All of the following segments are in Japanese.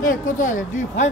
这搁这里绿拍？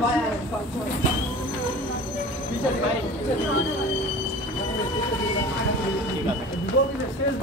ठीक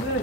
है